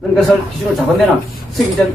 그런 것을 기준으로 잡으면 서기전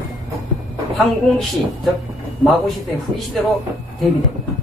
황궁시, 즉 마고시대 후기시대로 대입이 됩니다.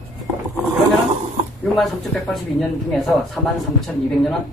그러면 63,182년 중에서 43,200년은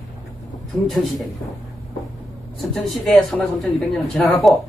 중천시대입니다. 선천시대에 33,200년은 지나갔고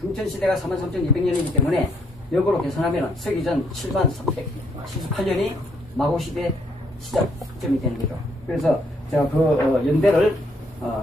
중천시대가 33,200년이기 때문에 역으로 계산하면 서기전 73,378년이 마고시대 시작점이 되는 거죠. 그래서 제가 그 어, 연대를 어,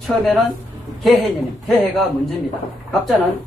처음에는 개해년, 개해가 문제입니다. 갑자는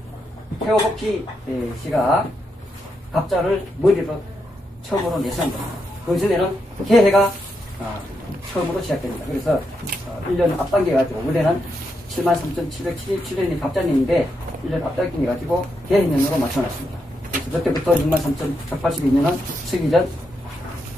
태호복희 씨가 갑자를 머리로 처음으로 내세운 겁니다. 그 전에는 개해가 어, 처음으로 시작됩니다. 그래서 어, 1년 앞당겨가지고 원래는 73,777년이 갑자년인데 1년 앞당겨가지고 개해년으로 맞춰놨습니다. 그래서 그때부터 63,182년은 서기전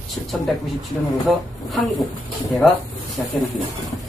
7197년으로서 한국 시대가 시작되는 겁니다.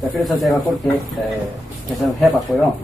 그래서 제가 그렇게 에, 계산을 해봤고요.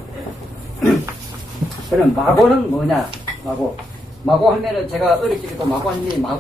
그럼 마고는 뭐냐? 마고. 마고 할매는 제가 어릴 때도 마고 할매, 마,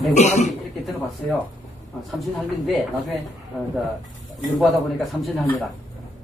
내고 할매 이렇게 들어봤어요. 어, 삼신 할매인데 나중에 어, 저, 연구하다 보니까 삼신 할매라.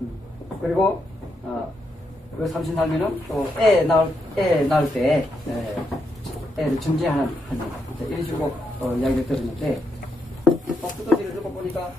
음. 그리고 어, 그 삼신 할매는 또 애 낳을 애 낳을 때 에, 애를 정지하는 할매. 이런 식으로 어, 이야기를 들었는데 또 두더지를 듣고 보니까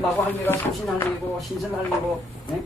마고 할매가 삼신 할매고 신선 할매고 네?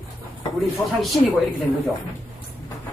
우리 조상 신이고 이렇게 된 거죠.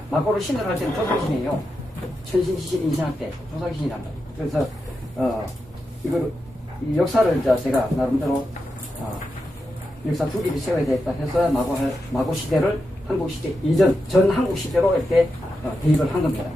마고를 신을 할 때는 조상신이에요. 천신, 시신, 인신할 때 조상신이란 말이에요. 그래서 어, 이걸 이 역사를 이제 제가 나름대로 어, 역사 두 개를 세워야 되겠다 해서 마고 마고 시대를 한국 시대 이전 전 한국 시대로 이렇게 어, 대입을 한 겁니다.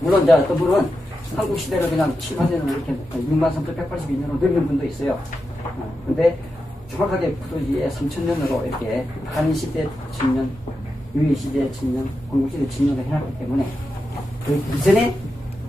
물론 이제 어떤 분은 한국 시대를 그냥 7만년으로 이렇게 6만 3,182년으로 넘는 분도 있어요. 어, 근데 정확하게 푸르지에 3천년으로 이렇게 한시대 1000년, 유일시대 1000년, 건국시대 1000년을 해놨기 때문에 그 이전에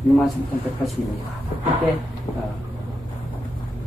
6만 3,180년입니다. 그때 어,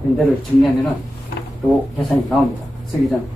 연대를 정리하면은 또 계산이 나옵니다. 서기전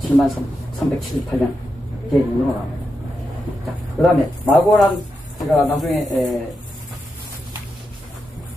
7만 378년 계획으로 나옵니다. 자, 그 다음에 마고란 제가 나중에 에,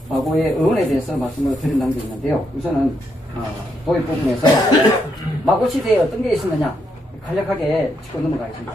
마고의 의원에 대해서 말씀을 드린다는 게 있는데요. 우선은 어, 도입 부분에서 마고 시대에 어떤 게 있었느냐 간략하게 짚고 넘어가겠습니다.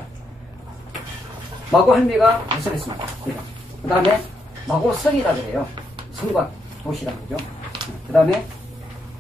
마고 할미가 개설했습니다. 그 다음에 마고 성이라 그래요. 성과 도시라는 거죠. 그 다음에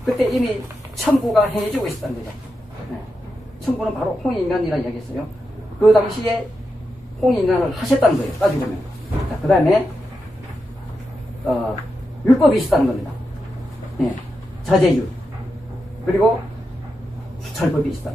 그때 이미 천부가 행해지고 있었다는 거죠. 네. 천부는 바로 홍인간이라 이야기했어요. 그 당시에 홍인간을 하셨다는 거예요. 따지고 보면. 그 다음에 어, 율법이 있었다는 겁니다. 네. 자제율. 그리고 수철법이 있다.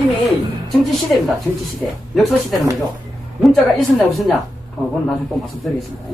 이미 정치시대입니다. 정치시대. 역사시대는 거죠. 문자가 있었냐, 없었냐? 어, 그건 나중에 또 말씀드리겠습니다.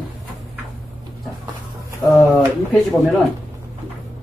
자, 어, 이 페이지 보면은,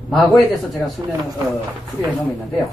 마고에 대해서 제가 설명을, 어, 풀이해 놓은 게 있는데요.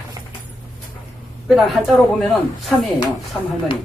그냥 한자로 보면은 3이에요. 3 할머니.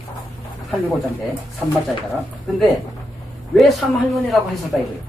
할미고자인데, 3마자에다가. 근데, 왜 3 할머니라고 했을까, 이거예요.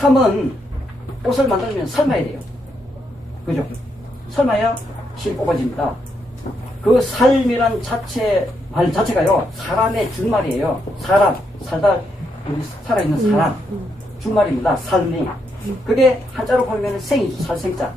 3은 옷을 만들면 삶아야 돼요. 그죠? 삶아야 실 뽑아집니다. 그 삶이란 자체, 말 자체가요, 사람의 준말이에요. 사람, 살다, 우리 살아있는 사람. 준말입니다. 삶이. 그게 한자로 보면 생이죠. 살생자.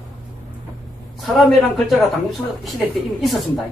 사람이란 글자가 당시 시대 때 이미 있었습니다.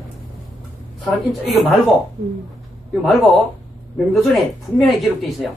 사람 인자, 이거 말고, 이거 말고, 명도전에 분명히 기록되어 있어요.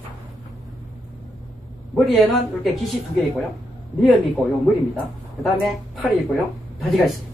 머리에는 이렇게 깃이 두개 있고요. 니엄이 있고, 요 머리입니다. 그 다음에 팔이 있고요. 다리가 있어요.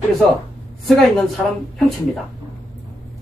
그래서 서가 있는 사람 형체입니다.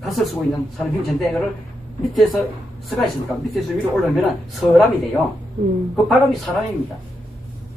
갓을 쓰고 있는 사람 형체인데, 이거를 밑에서 서가 있으니까 밑에서 위로 올라오면 사람이 돼요. 음. 그 바람이 사람입니다.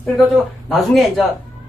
그래가지고 나중에 이제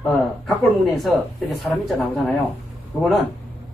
어, 각골문에서 이렇게 사람 인자 나오잖아요. 그거는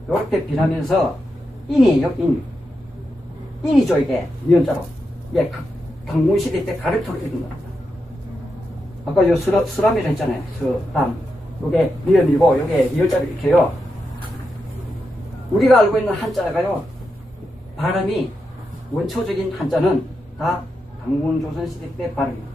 이렇게 변하면서 인이에요, 인. 인이죠, 이게. 니은자로. 예, 강문 시대 때 가르토로 읽은 겁니다. 아까 요 스라, 스람이라 했잖아요. 스람. 요게 니은이고, 요게 니을자로 이렇게요. 우리가 알고 있는 한자가요, 발음이 원초적인 한자는 다 당군 조선 시대 때 발음입니다.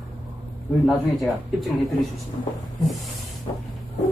나중에 제가 입증을 해드릴 수 있습니다.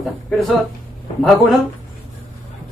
자, 그래서 마고는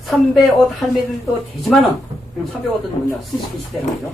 삼배옷 할매들도 되지만은 그럼 삼배옷은 뭐냐 신석기 시대는 거죠.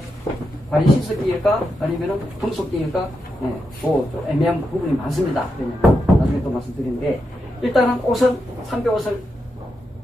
과연 신석기일까 아니면은 금속기일까 네, 뭐좀 애매한 부분이 많습니다. 그러면 나중에 또 말씀드리는데 일단은 옷은 삼배 옷을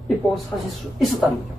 입고 사실 수 있었다는 거죠.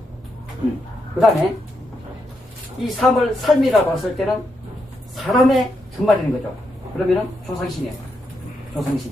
음. 그 다음에 이 삶을 삶이라고 했을 때는 사람의 정말이는 거죠. 그러면은 조상신이에요. 조상신.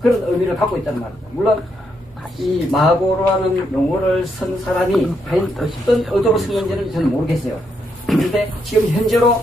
그런 의미를 갖고 있다는 말입니다. 물론 이 마고라는 용어를 쓴 사람이 어떤 의도로 쓴 건지는 저는 모르겠어요. 그런데 지금 현재로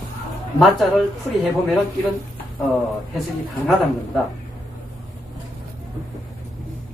마자를 풀이해 보면은 이런 어, 해석이 가능하다는 겁니다.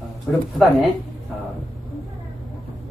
어, 그럼 그 다음에 어,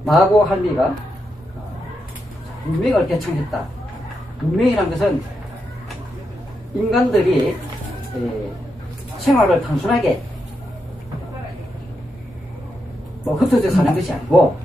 마고 할미가 어, 문명을 개청했다. 문명이라는 것은 인간들이 에, 생활을 단순하게 뭐 흩어져 사는 것이 아니고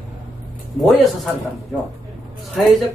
모여서 살았다는 거죠. 사회적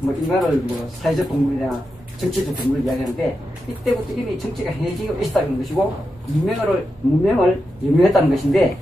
뭐 인간을 뭐 사회적 동물이나 정치적 동물을 이야기하는데 이때부터 이미 정치가 행해지고 있었다는 것이고 문명을 문명을 영유했다는 것인데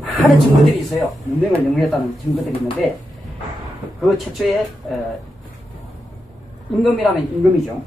많은 증거들이 있어요. 문명을 영유했다는 증거들이 있는데 그 최초의 에, 임금이라면 임금이죠.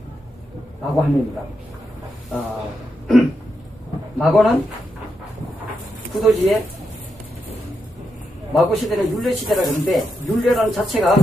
라고 합니다. 어, 마고는 구도지에 마고 시대는 율례 시대라 그러는데 율례라는 자체가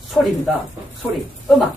소리입니다. 소리, 음악.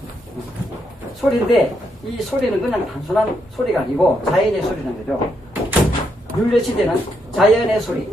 소리인데 이 소리는 그냥 단순한 소리가 아니고 자연의 소리라는 거죠. 율례 시대는 자연의 소리.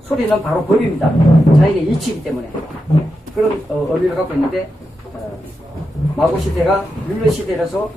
소리는 바로 법입니다. 자연의 이치이기 때문에 그런 어, 의미를 갖고 있는데 어, 마고 시대가 율례 시대라서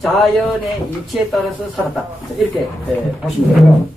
자연의 이치에 따라서 살았다. 이렇게 에, 보시면 되고요.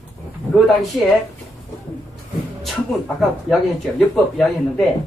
그 당시에 청문, 아까 이야기했죠. 역법 이야기했는데,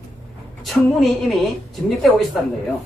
청문이 이미 정립되고 있었다는 거예요.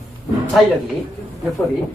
자율력이, 역법이.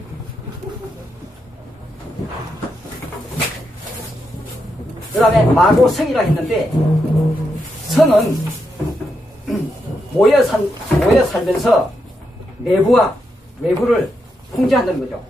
그 다음에 마고 성이라 했는데, 성은 모여, 산, 모여 살면서 내부와 외부를 통제한다는 거죠.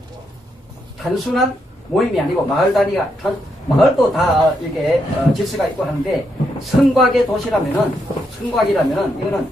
단순한 모임이 아니고 마을 단위가 단, 마을도 다 이렇게 어, 질서가 있고 하는데 성곽의 도시라면은 성곽이라면은 이거는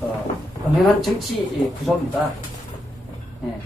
어, 엄연한 정치 구조입니다. 예.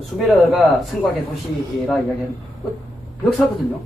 수메르가 성곽의 도시라 이야기하는 어, 역사거든요.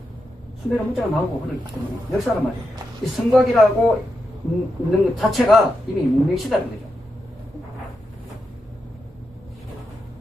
수메르 문자가 나오고 그렇기 때문에 역사란 말이에요. 이 성곽이라고 있는 것 자체가 이미 문명시다는 거죠.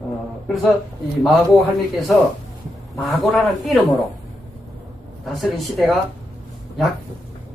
어, 그래서 이 마고 할머니께서 마고라는 이름으로 다스린 시대가 약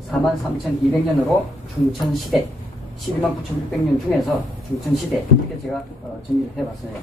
43,200년으로 중천시대 12만 9,600년 중에서 중천시대 이렇게 제가 어, 정리를 해봤어요.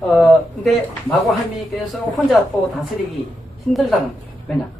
어, 근데 마고 할미께서 혼자 또 다스리기 힘들다는. 왜냐?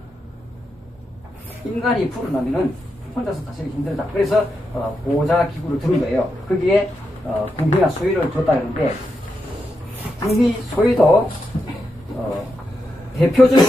인간이 불어나면은 혼자서 다스리기 힘들다. 그래서 어, 보좌 기구를 드는 거예요. 거기에 어, 궁이나 소위를 줬다 그러는데 궁이 소위도 어, 대표적으로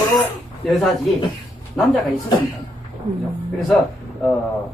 여사지 남자가 있었습니다. 그죠? 그래서 어,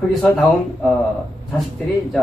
거기서 나온 어, 자식들이 이제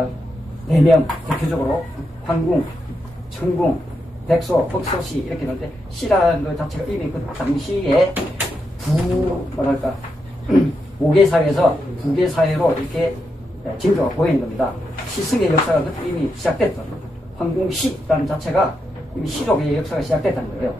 네명 대표적으로 황궁, 청궁, 백소, 흑소시 이렇게 있는데 시라는 것 자체가 이미 그 당시에 부 뭐랄까 오개 사회에서 부계 사회로 이렇게 징조가 보이는 겁니다. 시승의 역사가 이미 시작됐던 황궁시라는 자체가 이미 시록의 역사가 시작됐다는 거예요.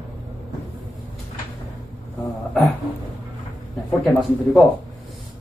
어, 네, 그렇게 말씀드리고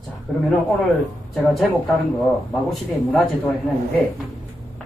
자 그러면은 오늘 제가 제목 다른 거 마고시대의 문화제도를 해놨는데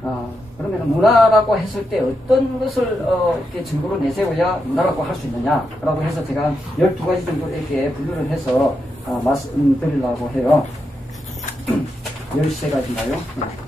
어, 그러면 문화라고 했을 때 어떤 것을 어, 이렇게 증거로 내세워야 문화라고 할 수 있느냐라고 해서 제가 12가지 정도 이렇게 분류를 해서 어, 말씀드리려고 해요. 13가지인가요? 네.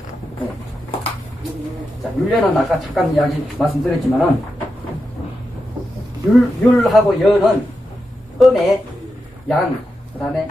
자, 율례는 아까 잠깐 이야기 말씀드렸지만은, 율, 율하고 여는 음의 양, 그 다음에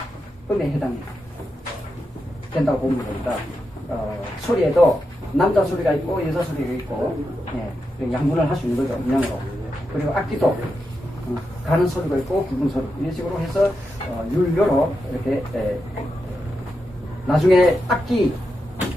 음에 해당 된다고 보면 됩니다. 어, 소리에도 남자 소리가 있고 여자 소리가 있고, 예, 양분을 할 수 있는 거죠, 음량으로. 그리고 악기도 어, 가는 소리가 있고 굵은 소리 이런 식으로 해서 어, 율료로 이렇게 에, 나중에 악기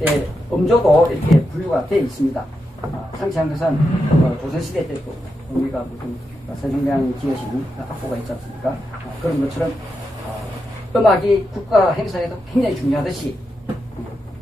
의 음조도 이렇게 분류가 되어 있습니다. 아, 상치한 것은 어, 조선시대 때도 우리가 무슨 세종대왕이 지으신 악보가 있지 않습니까? 아, 그런 것처럼 어, 음악이 국가 행사에도 굉장히 중요하듯이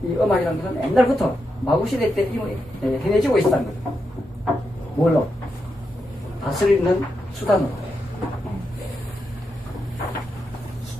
이 음악이라는 것은 옛날부터 마구시대 때 이미 예, 행해지고 있다는 거죠. 뭘로? 다스리는 수단으로.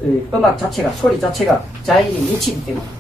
이 음악 자체가, 소리 자체가 자연이 미치기 때문에.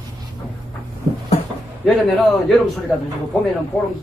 여름에는 여름 소리가 들리고, 봄에는 봄,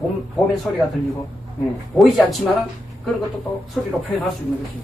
봄, 봄의 소리가 들리고, 예, 보이지 않지만은 그런 것도 또 소리로 표현할 수 있는 것이.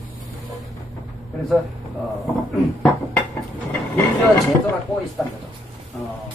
그래서, 어, 윤려 제도가 꼬여 있다는 거죠. 어,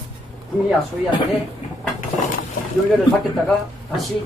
국리와 소위한테 윤려를 맡겼다가 다시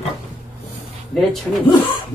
내 천인,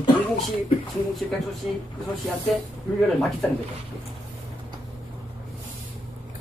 중궁씨, 중궁씨, 백소씨, 그소씨한테 윤려를 맡겼다는 거죠.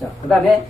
자, 그 다음에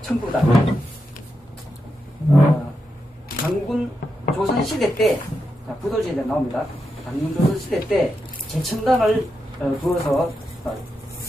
청부단. 어, 당군 조선 시대 때, 자, 부도지에 나옵니다. 당군 조선 시대 때 제천단을 어, 두어서 어,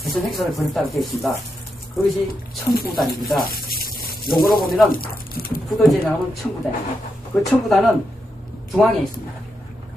대선 행사를 벌였다고 되어 있습니다. 그것이 청부단입니다. 용어로 보면은 부도지에 나오는 청부단입니다. 그 청부단은 중앙에 있습니다.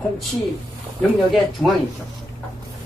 홍치 영역의 중앙에 있죠.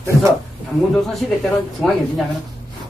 그래서 당군조선 시대 때는 중앙이 어디냐면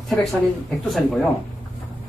태백산인 백두산이고요.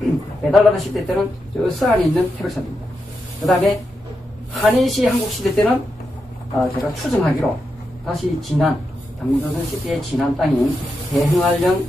메달라라 시대 때는 저 서안에 있는 태백산입니다. 그 다음에 한인시 한국시대 때는 어, 제가 추정하기로 다시 진안, 당군조선 시대의 진안 땅인 대흥안령,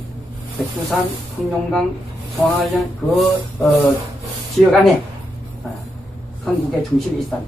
백두산, 풍룡강, 송항안령 그 어, 지역 안에 어, 한국의 중심이 있었다.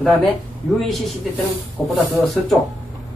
그 다음에 유인시 시대 때는 그것보다 더 서쪽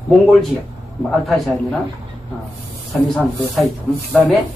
몽골 지역, 뭐 알타이시아나 어, 삼위산 그 사이 쪽. 그 다음에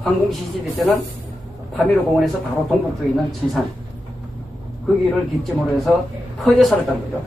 황궁시 시대 때는 파미르 공원에서 바로 동북쪽에 있는 진산 거기를 기점으로 해서 퍼져 살았다는 거죠.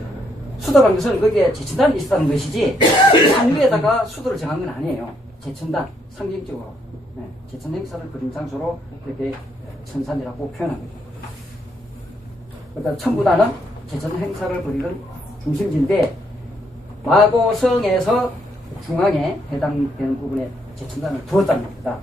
수도라는 것은 거기에 제천단이 있었다는 것이지 산 위에다가 수도를 정한 건 아니에요. 제천단 상징적으로 네, 제천 행사를 그림 장소로 이렇게 천산이라고 표현합니다. 그러니까 천부단은 제천 행사를 벌이는 중심지인데 마고성에서 중앙에 해당되는 부분에 제천단을 두었다는 겁니다.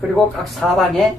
그리고 각 사방에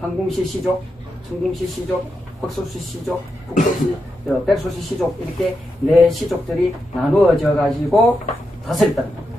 황궁시 시족, 청궁시 시족, 흑소시 시족, 북소시, 어, 백소시 시족 이렇게 네 시족들이 나누어져 가지고 다스렸다는 겁니다.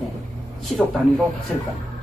네, 시족 단위로 다스렸다는 겁니다.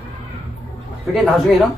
그게 나중에는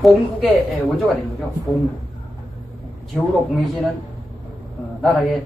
봉국의 원조가 된 거죠. 봉국. 제후로 봉해지는 어, 나라의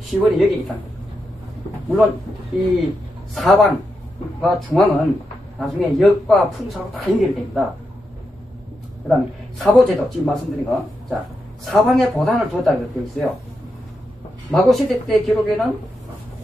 시월이 여기 있다는 거죠. 물론 이 사방과 중앙은 나중에 역과 풍사로 다 연결이 됩니다. 그 다음에 사보제도, 지금 말씀드린 거. 자, 사방에 보단을 두었다고 되어 있어요. 마고시대 때 기록에는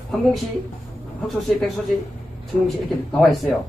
황공시, 흑소시, 백소시, 청공시 이렇게 나와 있어요.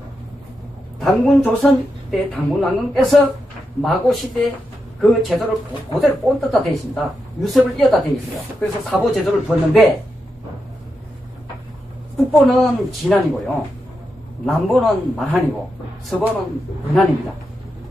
당군 조선 때 당군 왕릉께서 마고시대 그 제도를 그대로 본떴다 되어 있습니다. 유습을 이었다 되어 있어요. 그래서 사보 제도를 두었는데 북보는 진안이고요. 남보는 말한이고 서보는 은한입니다.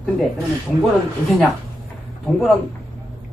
근데 그러면 동보는 어디냐? 동보는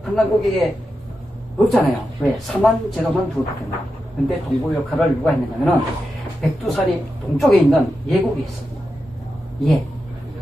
한강 고객에 없잖아요. 왜? 삼만 제도만 두었기 때문에. 근데 동보 역할을 누가 했느냐면은 백두산이 동쪽에 있는 예국이 있습니다. 예.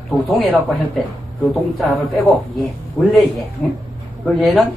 도동해라고 할 때 그 동자를 빼고 예. 원래 예. 응? 그 예는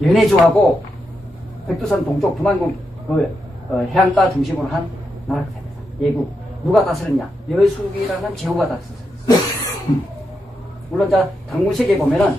연해주하고 백두산 동쪽 분안군 그 어, 해안가 중심으로 한 나라가 됩니다. 예국. 누가 다스렸냐? 여수국이라는 제후가 다스렸어요. 물론 자 당군식에 보면은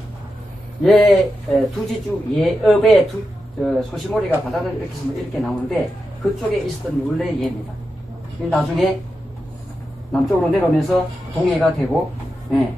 예 에, 두지주 예업의 두 저, 소시모리가 바다를 이렇게 쓰면 이렇게 나오는데 그쪽에 있었던 원래 예입니다. 나중에 남쪽으로 내려오면서 동해가 되고 예,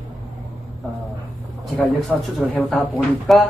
어, 제가 역사 추적을 해오다 보니까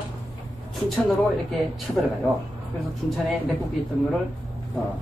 춘천으로 이렇게 쳐들어가요. 그래서 춘천에 내국이 있던 거를 어,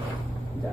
이제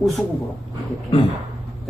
우수국으로 이렇게 음.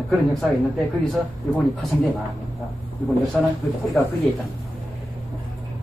그런 역사가 있는데 거기서 일본이 파생되어 말합니다. 일본 역사는 그 뿌리가 거기에 있다.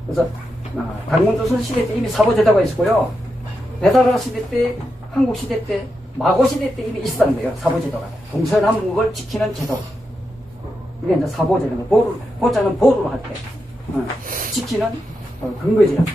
그래서 아, 당군조선 시대 때 이미 사보제도가 있었고요. 배달라 시대 때, 한국 시대 때, 마고 시대 때 이미 있었던 거예요. 사보제도가. 동서남북을 지키는 제도. 이게 이제 사보제도는 보루, 보자는 보루로 할 때. 어, 지키는 어, 근거지라고.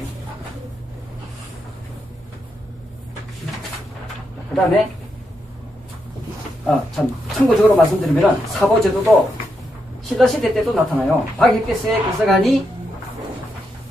그 다음에 어, 참 참고적으로 말씀드리면 사보제도도 신라시대 때도 나타나요. 박익께서의 기서관이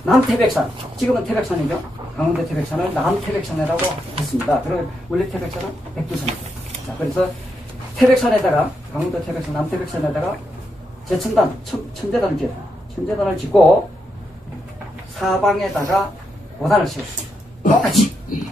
남태백산, 지금은 태백산이죠. 강원도 태백산을 남태백산이라고 했습니다. 원래 태백산은 백두산이죠. 자, 그래서 태백산에다가 강원도 태백산, 남태백산에다가 제천단, 천, 천재단을 짓, 천재단을 짓고 사방에다가 고단을 세웠습니다. 똑같이. 네.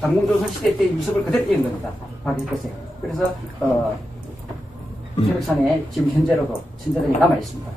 당공조선 시대 때 유습을 그대로 이은 겁니다. 박일거세. 그래서, 어, 태백산에 지금 현재로도 천재들이 남아있습니다.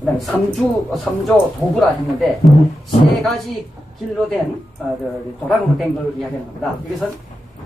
그 다음에 삼주, 삼조 도구라 했는데, 세 가지 길로 된, 어, 저, 도랑으로 된 걸 이야기하는 겁니다. 이것은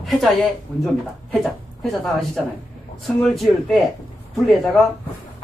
해자의 원조입니다. 해자. 해자 다 아시잖아요. 성을 지을 때 둘레에다가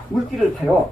물기를 파요.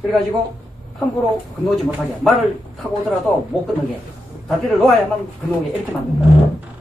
그래가지고 함부로 건너오지 못하게. 말을 타고 오더라도 못 건너게. 다리를 놓아야만 건너오게 이렇게 만든다.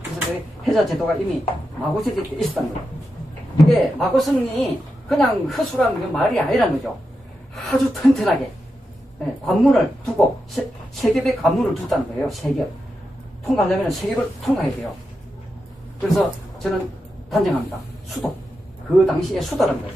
그래서 그 해자 제도가 이미 마고세대 때 있었다는 거예요. 이게 마고성이 그냥 허술한 그 말이 아니라는 거죠. 아주 튼튼하게 예, 관문을 두고 세, 세 겹의 관문을 뒀다는 거예요. 세 겹. 통과하려면 세 겹을 통과해야 돼요. 그래서 저는 단정합니다. 수도. 그 당시에 수도라는 거예요.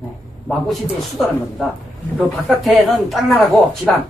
네, 마고시대의 수도라는 겁니다. 그 바깥에는 땅나라고 지방,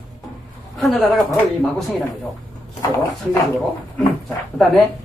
하늘나라가 바로 이 마고성이라는 거죠. 수도, 상대적으로. 자, 그 다음에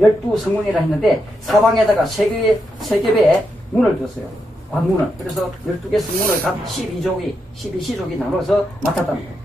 열두 성문이라 했는데 사방에다가 세 개의, 세 개의 문을 뒀어요. 관문을. 그래서 12개 성문을 각 12족이, 12시족이 나눠서 맡았다는 거예요.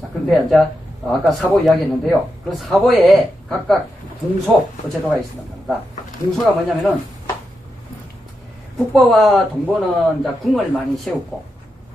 자, 근데 이제 아까 사보 이야기했는데요. 그 사보에 각각 궁소 그 제도가 있습니다. 궁소가 뭐냐면은 북보와 동보는 이제 궁을 많이 세웠고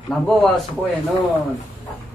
남보와 서보에는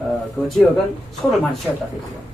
어, 그 지역은 소를 많이 세웠다 되어 있어요.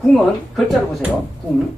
궁은 글자를 보세요. 궁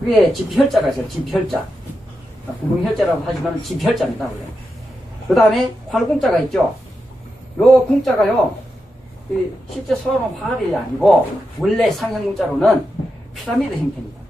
위에 집혈자가 있어요. 집혈자. 구궁혈자라고 하지만 집혈자입니다. 원래. 그 다음에 활궁자가 있죠. 요 궁자가요. 이 실제 소라는 활이 아니고 원래 상형문자로는 피라미드 형태입니다.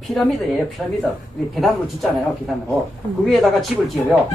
피라미드예요, 피라미드. 계단으로 짓잖아요, 계단으로. 그 위에다가 집을 지어요.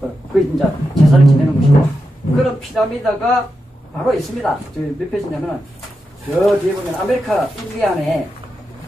어, 그 이제 제사를 지내는 곳이고. 그런 피라미드가 바로 있습니다. 저 몇 페이지냐면은 저 뒤에 보면 아메리카 인디안에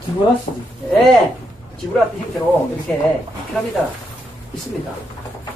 지구라트지. 예, 지구라트 형태로 이렇게 피라미드가 있습니다.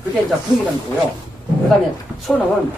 그게 이제 궁이라는 거고요. 그 다음에 소는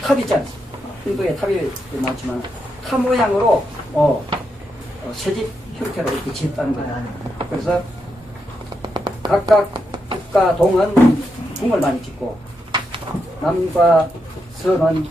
탑이 있지 않습니까? 인도에 탑이 많지만 탑 모양으로 어, 어, 새집 형태로 이렇게 짓는다는 거예요. 그래서 각각 북과 동은 궁을 많이 짓고 남과 서는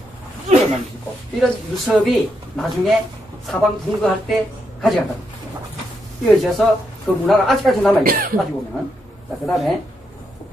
소를 많이 짓고 이런 유습이 나중에 사방 분거할 때 가져간다. 이어져서 그 문화가 아직까지 남아있어요. 따지고 보면은. 자, 그 다음에,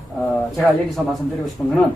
어, 제가 여기서 말씀드리고 싶은 거는,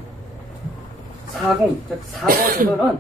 사궁, 즉, 사고 제도는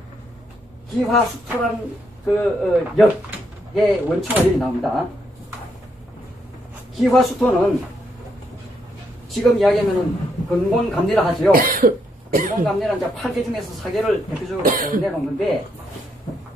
기화수토라는 그, 어, 역의 원초가 여기 나옵니다. 기화수토는 지금 이야기하면은 근본감리라 하죠. 근본감리는 이제 8개 중에서 4개를 대표적으로 내놓는데,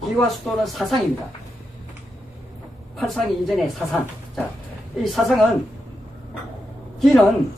기화수토는 사상입니다. 팔상이 이전의 사상. 자, 이 사상은 기는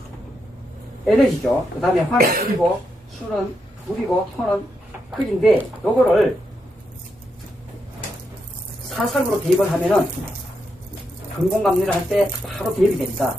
에너지죠. 그 다음에 화는 물이고 수는 물이고 토는 흙인데 요거를 사상으로 대입을 하면은 근공감리를 할 때 바로 대입이 됩니다.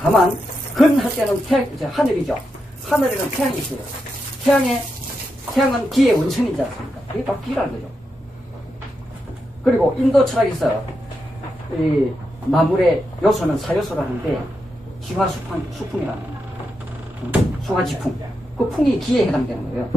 다만 근할 때는 태양, 이제 하늘이죠. 하늘에는 태양이 있어요. 태양의 태양은 기의 원천이지 않습니까? 이게 바로 기라는 거죠. 그리고 인도 철학에서 이 마물의 요소는 사요소라는데 기화 수풍, 수풍이라는 거예요. 수화 지풍. 그 풍이 기에 해당되는 거예요.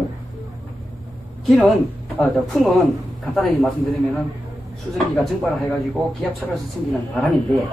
기는, 아, 저 풍은 간단하게 말씀드리면은 수증기가 증발을 해가지고 기압차로서 생기는 바람인데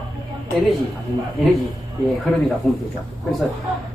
에너지 아닙니다. 에너지의 흐름이라 보면 되죠. 그래서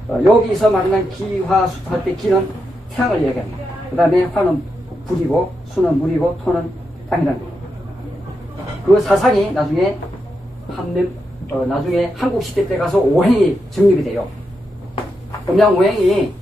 어, 여기서 말하는 기화 수할 때 기는 태양을 얘기합니다. 그 다음에 화는 불이고 수는 물이고 토는 땅이라는 거예요. 그 사상이 나중에 한림, 어, 나중에 한국 시대 때 가서 오행이 정립이 돼요. 음양 오행이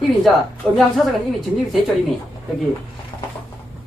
이미 이제 음양 사상은 이미 정립이 됐죠 이미 여기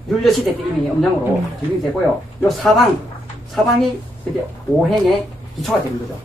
율려 시대 때 이미 음양으로 정립이 됐고요. 요 사방 사방이 이렇게 오행의 기초가 되는 거죠.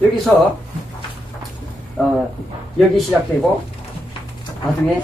여기서 어, 여기 시작되고 나중에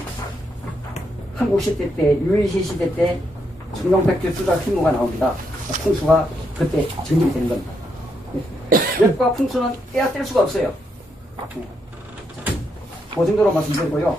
한국 시대 때 유일시 시대 때 청룡백주 주작 힘무가 나옵니다. 풍수가 그때 정립이 되는 겁니다. 역과 풍수는 떼어뗄 수가 없어요. 그 정도로 말씀드리고요.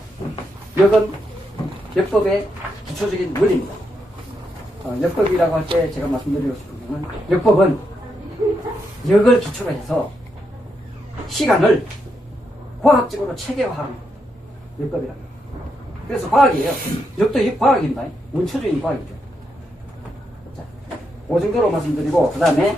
역은 역법의 기초적인 원리입니다. 어, 역법이라고 할 때 제가 말씀드리고 싶은 것은 역법은 역을 기초로 해서 시간을 과학적으로 체계화하는 역법이랍니다. 그래서 과학이에요. 역도 이 과학입니다. 원초적인 과학이죠. 자, 그 정도로 말씀드리고, 그 다음에,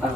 아,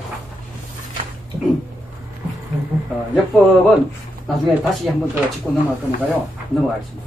어, 역법은 나중에 다시 한 번 더 짚고 넘어갈 거니까요. 넘어가겠습니다.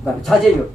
그 다음에 자제율.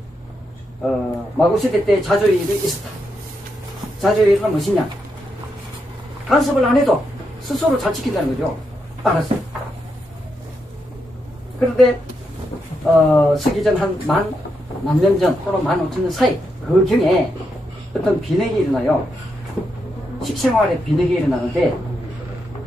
어, 마구시대 때 자제율이 있었다. 자제율은 무엇이냐? 간섭을 안 해도 스스로 잘 지킨다는 거죠. 알았어요. 그런데 어, 서기 전 한 만, 만 년 전 또는 만 오천 년 사이 그 경에 어떤 비능이 일어나요. 식생활에 비능이 일어나는데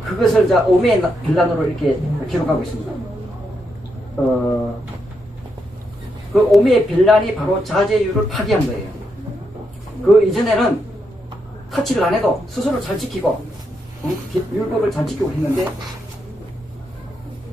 그것을 자 오메 빌란으로 이렇게 기록하고 있습니다. 어, 그 오메 빌란이 바로 자제율을 파기한 거예요. 그 이전에는 터치를 안 해도 스스로 잘 지키고 어? 율법을 잘 지키고 했는데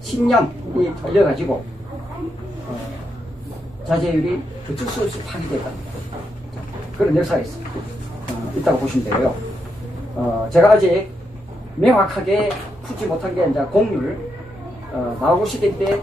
신념이 걸려가지고 어, 자제율이 어쩔 수 없이 파기됐답니다. 그런 역사가 있어요. 어, 있다고 보시면 되고요. 어, 제가 아직 명확하게 풀지 못한 게 이제 공률, 어, 마고 시대 때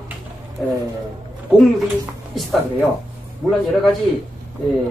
에, 공률이 있었다 그래요. 물론 여러 가지 에,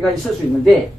가 있을 수 있는데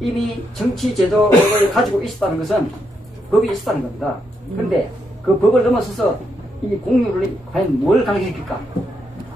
이미 정치 제도를 가지고 있었다는 것은 법이 있었다는 겁니다. 그런데 그 법을 넘어서서 이 공유를 과연 뭘 가르칠까?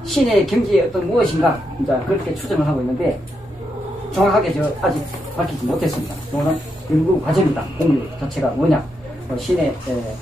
신의 경지에 어떤 무엇인가? 이제 그렇게 추정을 하고 있는데 정확하게 저 아직 밝히지 못했습니다. 이거는 연구 과정이다. 공유 자체가 뭐냐? 어, 에,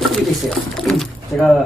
이렇게 있어요. 제가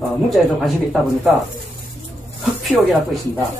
어, 문자에도 관심이 있다 보니까 흑피옥이라고 있습니다.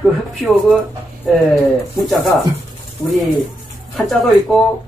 그 흑피옥의 에, 문자가 우리 한자도 있고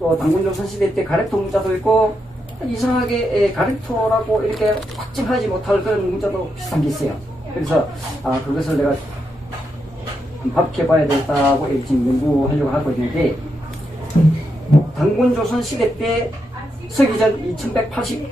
또 당군조선 시대 때 가래토 문자도 있고 이상하게 에, 가래토라고 이렇게 확증하지 못할 그런 문자도 비슷한 게 있어요. 그래서 아 그것을 내가 밝혀봐야 되겠다고 지금 연구하려고 하고 있는데 당군 조선 시대 때 서기전 2182년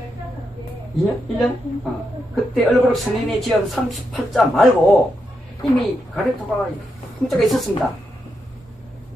1년 어, 그때 얼그럭 스님이 지은 38자 말고 이미 가래토가 문자가 있었습니다.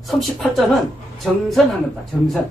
38자는 정선한 겁니다. 정선.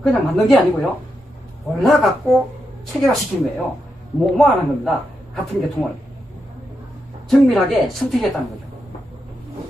그냥 만든 게 아니고요. 올라갖고 체계화시킨 거예요. 모모하는 겁니다. 같은 계통을. 정밀하게 선택했다는 거죠.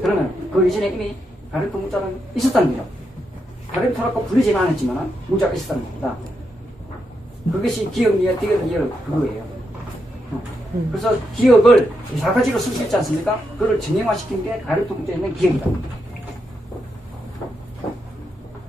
그러면 그 이전에 이미 가래토 문자는 있었다는 거죠. 가래토라고 부르지는 않았지만 문자가 있었다는 겁니다. 그것이 기억이야, 기억이야, 그거예요. 그래서 기억을 여러 가지로 쓸 수 있지 않습니까? 그걸 정형화시킨 게 가래토 문자에 있는 기억이다.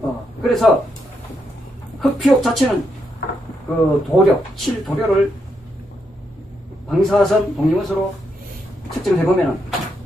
어, 그래서 흑피옥 자체는 그 도료, 칠 도료를 방사선 동영원수로 측정을 해보면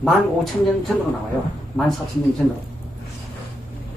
15,000년 전으로 나와요. 14,000년 전으로.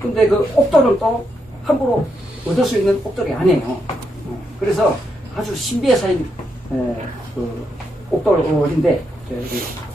근데 그 옥돌은 또 함부로 얻을 수 있는 옥돌이 아니에요. 어, 그래서 아주 신비에 쌓인 에, 그 옥돌인데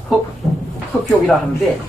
흑, 흑피옥이라 하는데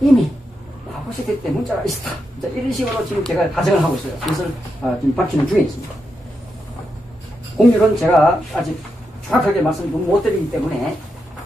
이미 과거시대 때 문자가 있었다. 이런 식으로 지금 제가 가정을 하고 있어요. 그것을 아, 지금 밝히는 중에 있습니다. 공률은 제가 아직 정확하게 말씀 못 드리기 때문에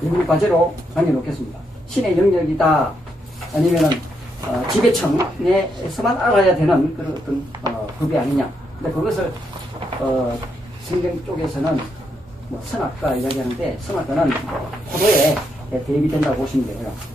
연구 과제로 남겨놓겠습니다. 신의 영역이다. 아니면은 어, 지배청에서만 알아야 되는 그런 어떤 어, 법이 아니냐. 근데 그것을 어, 성경 쪽에서는 뭐 선악과 이야기하는데 선악과는 포도에 대비된다고 보시면 되고요.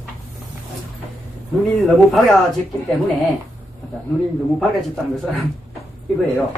눈이 너무 밝아졌기 때문에 눈이 너무 밝아졌다는 것은 이거예요.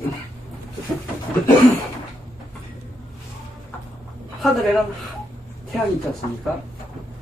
하늘에는 태양이 있지 않습니까?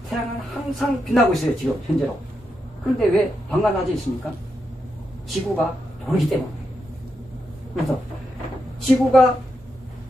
태양은 항상 빛나고 있어요, 지금, 현재로. 그런데 왜 방과 낮에 있습니까? 지구가 돌기 때문에. 그래서 지구가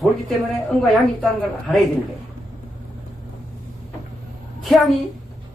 돌기 때문에 음과 양이 있다는 걸 알아야 되는데 태양이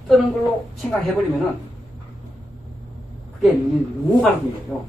뜨는 걸로 생각해버리면은 그게 거예요.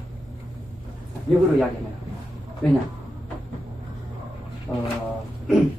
역으로 이야기하면. 왜냐? 어,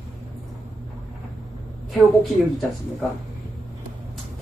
태오복기 역 있지 않습니까?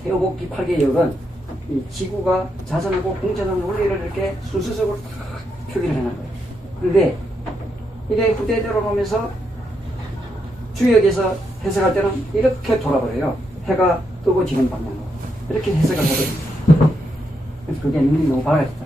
태오복기 8개 역은 이 지구가 자전하고 공전하는 원리를 이렇게 순서적으로 다 표기를 해놓은 거예요. 그런데 이게 후대대로 보면서 주역에서 해석할 때는 이렇게 돌아버려요. 해가 뜨고 지는 방향으로. 이렇게 해석을 하거든요. 그래서 그게 눈이 너무 밝아졌다.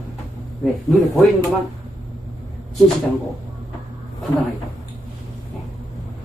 왜? 눈에 보이는 것만 진실한 거 판단하게 돼.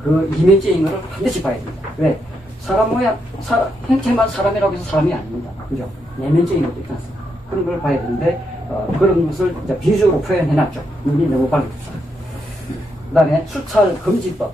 그 이면적인 것을 반드시 봐야 됩니다. 왜? 사람 모양, 사람, 형체만 사람이라고 해서 사람이 아닙니다. 그죠? 내면적인 것도 있지 않습니까? 그런 걸 봐야 되는데, 어, 그런 것을 이제 비주어로 표현해놨죠. 눈이 너무 듭니다. 그 다음에 수찰 금지법.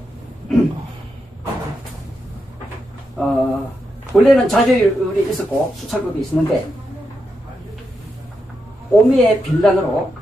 어, 원래는 자조율이 있었고 수찰법이 있었는데 오미의 빌란으로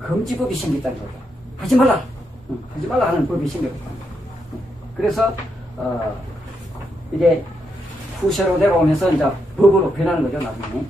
금지법이 생겼다는 거죠. 하지 말라. 응, 하지 말라 하는 법이 생겼다. 그래서 어, 이게 후세로 내려오면서 이제 법으로 변하는 거죠. 나중에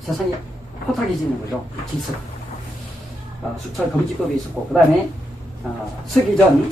세상이 호탁해지는 거죠. 질서. 어, 수찰 금지법이 있었고 그 다음에 어, 서기 전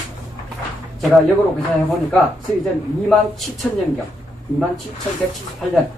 제가 역으로 계산해 보니까 서기 전 2만 7천 년경 2만 7,178년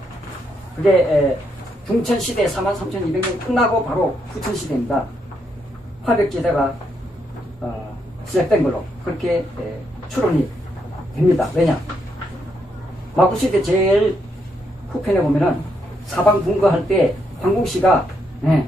그게 에, 중천시대 4만 3,200년 끝나고 바로 후천시대입니다. 화백지대가 어, 시작된 걸로 그렇게 에, 추론이 됩니다. 왜냐? 마구시대 제일 후편에 보면은 사방 분거할 때 황공씨가 네,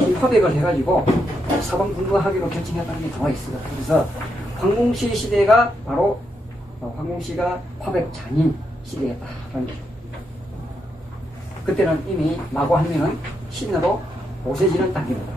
이 화백을 해가지고 사방 분거하기로 결정했다는 게 나와 있어요. 그래서 황공씨 시대가 바로 어, 황공씨가 화백 장인 시대였다라는 거죠. 그때는 이미 마고 하면은 신으로 오세지는 단계입니다.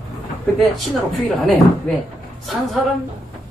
근데 신으로 표기를 안 해요. 왜? 산 사람,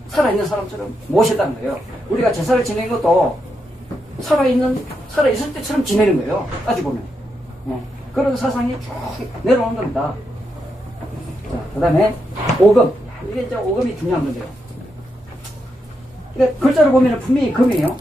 살아있는 사람처럼 모셨다는 거예요. 우리가 제사를 지내는 것도 살아있는, 살아있을 때처럼 지내는 거예요. 따지고 보면. 네. 그런 사상이 쭉 내려오는 겁니다. 자, 그 다음에 오금. 이게 이제 오금이 중요한 건데요. 그러니까 글자로 보면 분명히 금이에요.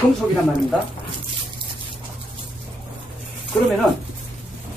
금속이란 말입니다. 그러면은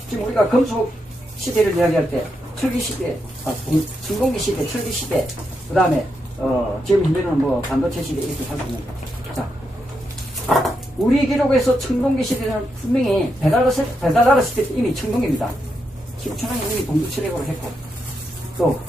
지금 우리가 금속 시대를 이야기할 때 철기 시대, 아, 중공기 시대, 철기 시대, 그 다음에 어, 지금 현재는 뭐 반도체 시대 이렇게 살고 있는데, 자, 우리 기록에서 청동기 시대는 분명히 배달라 배달나라 시대 때 이미 청동기입니다. 김천왕이 이미 동두철액으로 했고, 또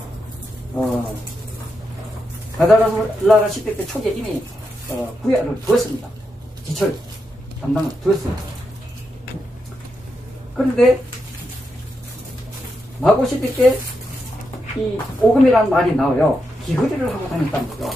어, 배달나라 시대 때 초기에 이미 어, 구야를 두었습니다. 지철 담당을 두었어요. 그런데 마고 시대 때 이 오금이라는 말이 나와요. 귀걸이를 하고 다녔다는 거죠.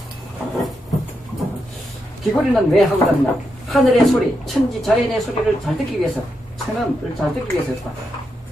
귀걸이는 왜 하고 다녔냐? 하늘의 소리, 천지 자연의 소리를 잘 듣기 위해서, 천원을 잘 듣기 위해서였다.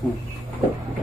응.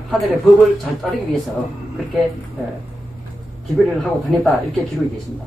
하늘의 법을 잘 따르기 위해서 그렇게 에, 귀걸이를 하고 다녔다 이렇게 기록이 되어 있습니다.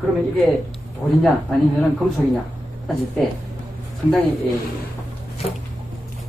그러면 이게 돌이냐 아니면 금속이냐 따질 때 상당히 에,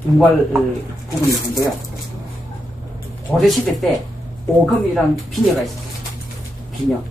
인괄 부분이 있는데요. 고려시대 때 오금이란 비녀가 있었어요. 비녀.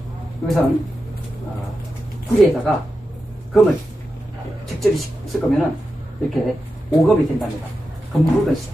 여기서는 어, 구리에다가 금을 적절히 섞으면은 이렇게 오금이 된답니다. 금붉은 색.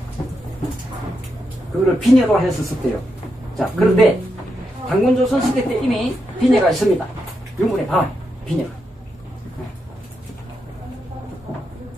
그거를 비녀로 해서 썼대요. 자, 그런데 당군조선 시대 때 이미 비녀가 있습니다. 유물에 나와요. 비녀.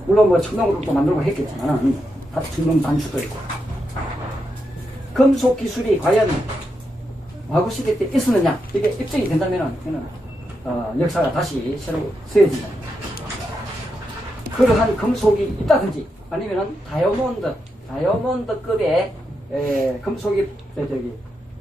물론 뭐 청동으로 또 만들고 했겠지만은 청동 단수도 있고. 금속 기술이 과연 와구 시대 때 있었느냐 이게 입증이 된다면은 저는 어, 역사가 다시 새로 쓰여진다. 그러한 금속이 있다든지 아니면은 다이아몬드 다이아몬드급의 에, 금속이 저기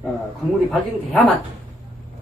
어, 광물이 발견돼야만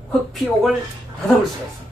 흑피옥을 다듬을 수가 있어요.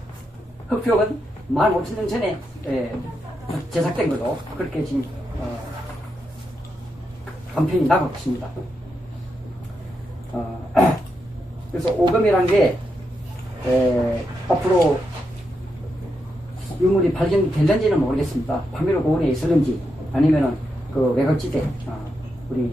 흑피옥은 15,000년 전에 에, 제작된 걸로 그렇게 지금 어, 간편이 나고 있습니다. 어, 그래서 오금이란 게 에, 앞으로 유물이 발견될는지는 모르겠습니다. 파미로 고원에 있을는지 아니면은 그 외곽지대 어, 우리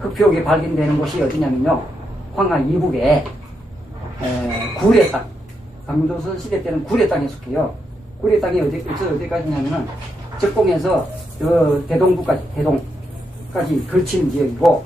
흑표옥이 발견되는 곳이 어디냐면요 황하 이북에 에, 구례 땅 강조선 시대 때는 구례 땅에 속해요. 구례 땅이 어디 어디까지냐면은 적공에서 저 대동부까지 대동까지 걸친 지역이고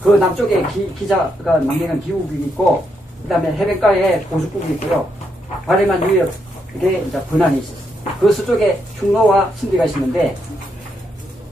그 남쪽에 기, 자가 남기는 기후국이 있고 그 다음에 해변가에 고속국이 있고요. 바레만 유역 이게 이제 분한이 있었어요. 그 서쪽에 흉노와 순비가 있었는데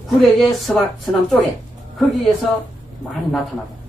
구례의 서bắc 서남 쪽에 거기에서 많이 나타나고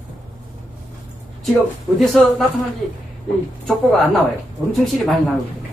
지금 어디서 나타나는지 이 족보가 안 나와요. 엄청 실이 많이 나오거든요.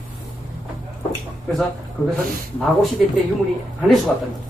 그래서 그것은 마고 시대 때 유물이 아닐 수가 없다는 거죠.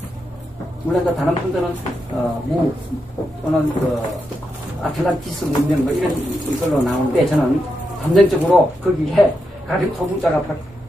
물론 다른 분들은 어, 무 또는 그 아틀란티스 문명 뭐 이런 이걸로 나오는데 저는 감정적으로 거기에 가령 소문자가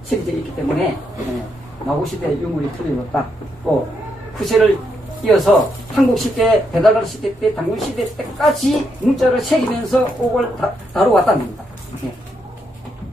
실리되어 있기 때문에 예, 마고 시대 유물이 틀림없다. 또 후세를 이어서 한국 시대, 배달가루 시대 때, 당군 시대 때까지 문자를 새기면서 옥을 다, 다뤄왔다는 겁니다. 예.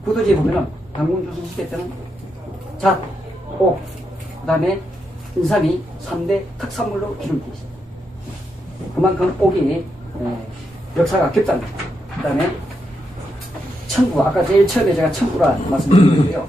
구도지에 보면은 당군 조선 시대 때는 잣, 옥, 그 다음에 인삼이 3대 특산물로 기록되어 있습니다. 그만큼 옥이 예, 역사가 깊답니다. 그 다음에 천구, 아까 제일 처음에 제가 천구라 말씀드렸는데요.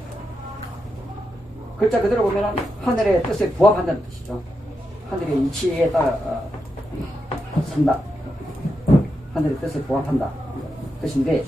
글자 그대로 보면 하늘의 뜻에 부합한다는 뜻이죠. 하늘의 이치에 따라 어, 산다. 하늘의 뜻에 부합한다. 뜻인데,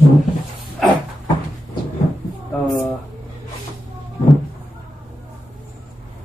어,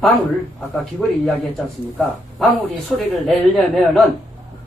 방울, 아까 귀걸이 이야기 했지 않습니까? 방울이 소리를 내려면은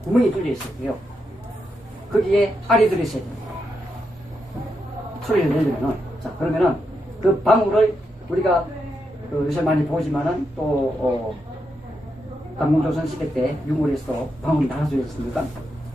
구멍이 뚫려 있어요. 거기에 알이 들어있어야 됩니다. 소리를 내려면은. 자, 그러면은 그 방울을 우리가 그 요새 많이 보지만은 또, 어, 당문조선 시대 때 유물에서 방울이 나눠져 있습니까?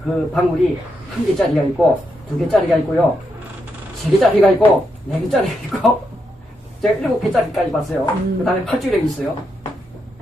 그 방울이 한 개짜리가 있고, 두 개짜리가 있고요, 세 개짜리가 있고, 네 개짜리가 있고, 제가 일곱 개짜리까지 봤어요. 음. 그 다음에 팔줄력이 있어요.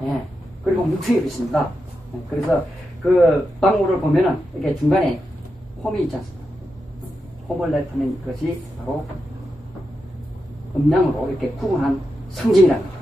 예. 그리고 뭉퉁이가 있습니다. 예, 그래서 그 방울을 보면은 이게 중간에 홈이 있지 않습니까? 홈을 나타내는 것이 바로 음량으로 이렇게 구분한 상징이라는 거죠.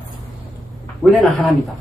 원래는 하나입니다.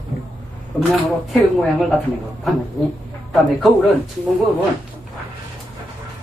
음량으로 태의 모양을 나타낸 거, 방울이. 그 다음에 거울은, 청봉거울은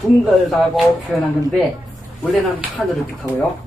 둥글다고 표현한 건데, 원래는 하늘을 뜻하고요.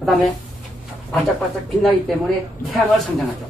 그 다음에 반짝반짝 빛나기 때문에 태양을 상징하죠.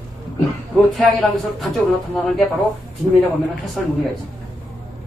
그 태양이라는 것을 단적으로 나타나는 게 바로 뒷면에 보면 햇살 무늬가 있습니다.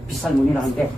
빛살 무늬라는데,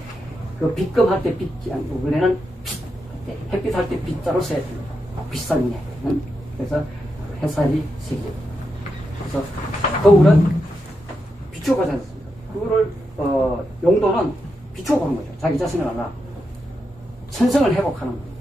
그 빛금 할 때 빛이 아니고, 원래는 빛, 네, 햇빛 할 때 빛자로 써야 됩니다. 빛살 무늬. 음? 그래서 햇살이 세개 그래서 거울은 비추어 가지 않습니까? 그거를, 어, 용도는 비추어 보는 거죠. 자기 자신을 알아. 천성을 회복하는 거예요.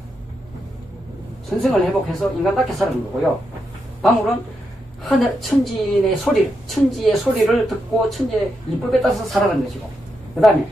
천성을 회복해서 인간답게 살아가는 거고요. 방울은 하늘, 천지의 소리를, 천지의 소리를 듣고 천지의 이법에 따라서 살아가는 것이고, 그 다음에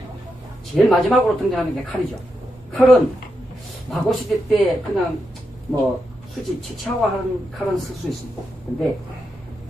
제일 마지막으로 등장하는 게 칼이죠. 칼은 마고시대 때 그냥 뭐 수지 치치화하는 칼은 쓸 수 있습니다. 근데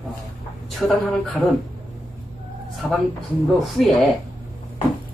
어, 처단하는 칼은 사방 분거 후에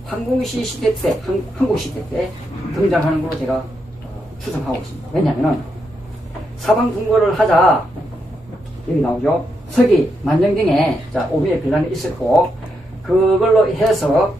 황궁시 시대 때, 한, 한국 시대 때 등장하는 걸로 제가 어, 추정하고 있습니다. 왜냐하면 사방 분거를 하자 여기 나오죠. 서기 만정경에 자 오미의 빌란이 있었고 그걸로 해서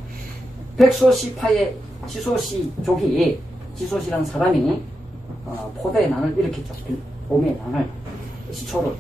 백소시파의 지소시 족이 지소시라는 사람이 어, 포대의 난을 일으켰죠. 오미의 난을 시초를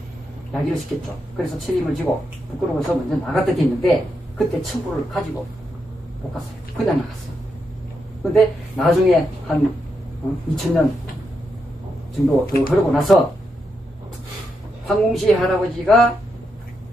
야기를 시켰죠. 그래서 책임을 지고 부끄러워서 먼저 나갔다 했는데 그때 첨부를 가지고 못 갔어요. 그냥 나갔어요. 근데 나중에 한 어, 2000년 정도 더 흐르고 나서 황궁시 할아버지가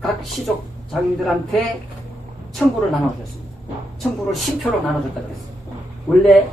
각 시족 장인들한테 첨부를 나눠줬습니다. 첨부를 10표로 나눠줬다 그랬어요. 원래